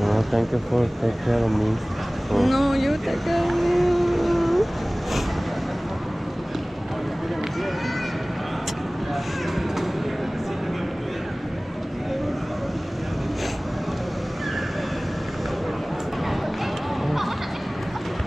No, thank you for take care of me. Oh. No, you take care of me.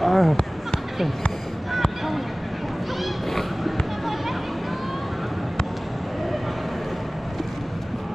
아유.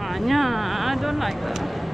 아니야, I don't like that.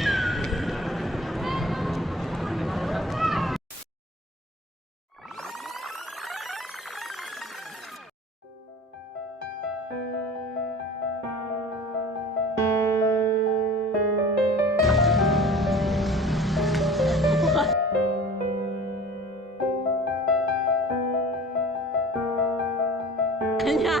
아니야,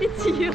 it's you.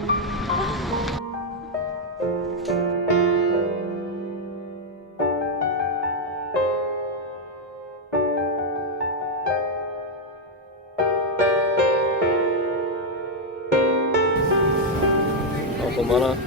Mau kemana?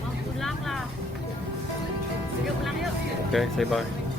Mau pulang lah. Yuk pulang yuk. Oke, say bye. Bye bye.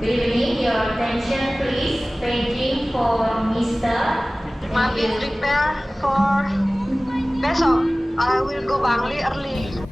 Good evening, your attention please. Paging for Mr. Martin prepare for besok. I will go Bangli early.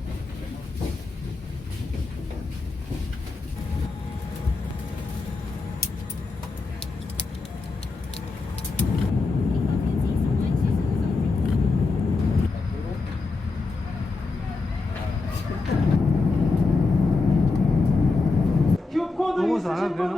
보건소 안 해도 되나?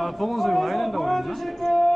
아, 보건소에 와야 된다고 그랬나?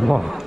哇.